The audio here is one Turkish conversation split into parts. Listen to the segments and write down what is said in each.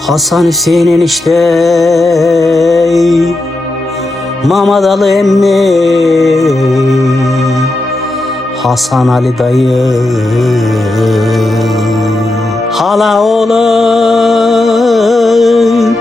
Hasan Hüseyin enişte Mamadalı emmi. Hasan Ali dayı. Hala oğlu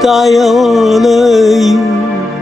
dayı oğlu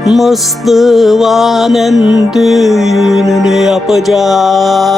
Mıstıvanen düğününü yapacağız.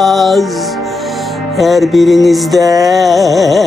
Her birinizden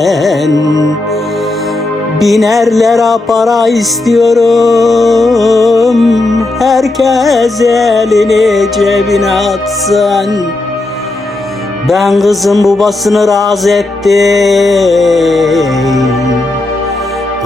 Binerlere para istiyorum. Herkes elini cebine atsın. Ben kızın babasını razı ettim.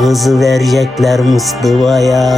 Kızı verecekler Mustafa'ya.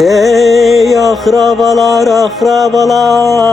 Ey akrabalar akrabalar.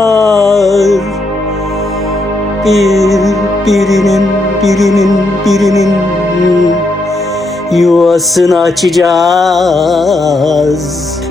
Bir birinin birinin birinin yuvasını açacağız.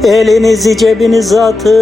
Elinizi cebinize atın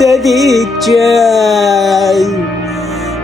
dedikçe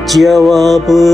cevabı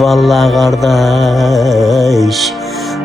Vallahi kardeş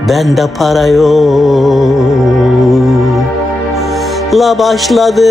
bende para yok la başladı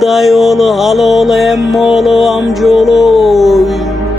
Dayıoğlu, halaoğlu, emmoğlu, amcaoğlu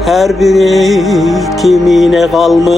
Her biri kimine kalmış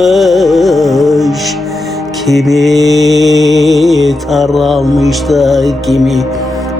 Kimi tarla almış da kimi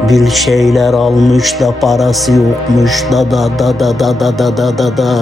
bir şeyler almış da parası yokmuş da da da da da da da da da da.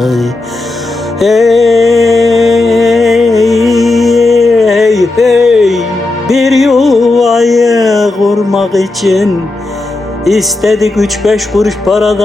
Hey bir yuvayı kurmak için istedik üç beş kuruş paradan.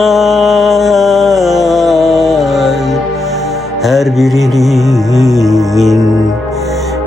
Her birinin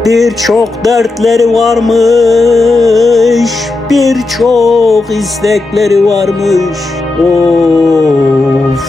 birçok dertleri varmış birçok istekleri varmış. Of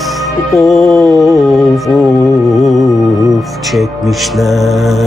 of of çekmişler